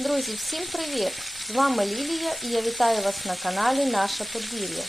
Друзі, всім привіт! З вами Лілія і я вітаю вас на каналі Наше Подвір'я.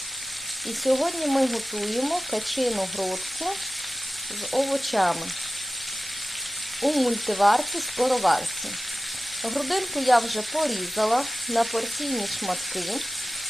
І сьогодні ми готуємо качину грудку з овочами у мультиварці скороварці. Грудинку я вже порізала на порційні шматки,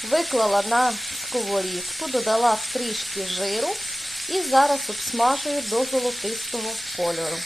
виклала на сковорідку, додала трішки жиру і зараз обсмажую до золотистого кольору.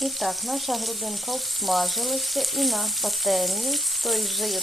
І так, наша грудинка обсмажилася і на пательні той жир,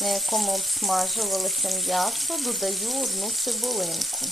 на якому обсмажувалося м'ясо, додаю одну цибулинку.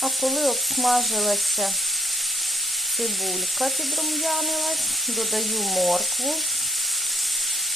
А коли обсмажилася цибулька, підрум'янилась, додаю моркву,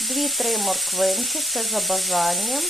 2-3 морквинки, це за бажанням,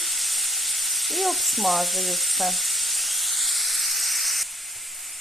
і обсмажую все.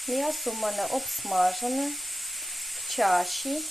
М'ясо в мене обсмажене в чаші.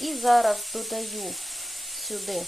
І зараз додаю сюди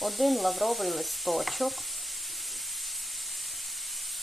один лавровий листочок,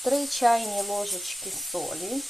3 чайні ложечки солі,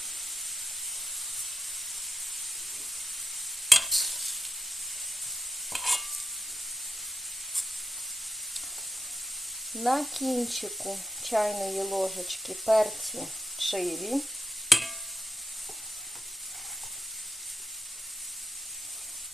на кінчику чайної ложечки перцю чилі.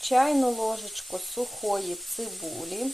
Чайну ложечку сухої цибулі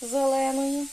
зеленої,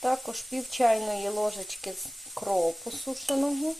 також пів чайної ложечки кропу сушеного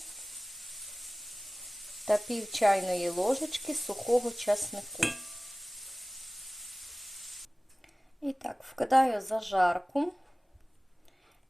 та пів чайної ложечки сухого часнику. І так, вкидаю зажарку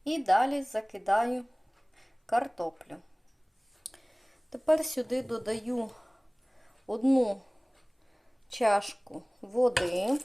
і далі закидаю картоплю. Тепер сюди додаю одну чашку води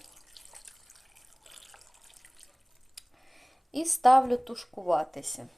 і ставлю тушкуватися.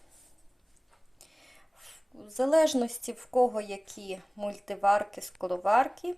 В залежності в кого які мультиварки, скороварки,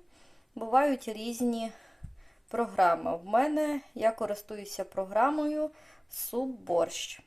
бувають різні програми. В мене я користуюся програмою суп-борщ.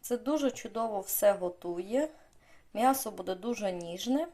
Це дуже чудово все готує. М'ясо буде дуже ніжне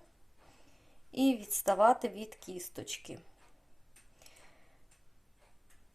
і відставати від кісточки.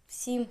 Всім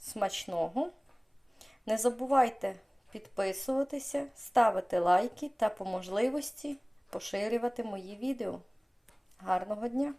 смачного! Не забувайте підписуватися, ставити лайки та по можливості поширювати мої відео. Гарного дня!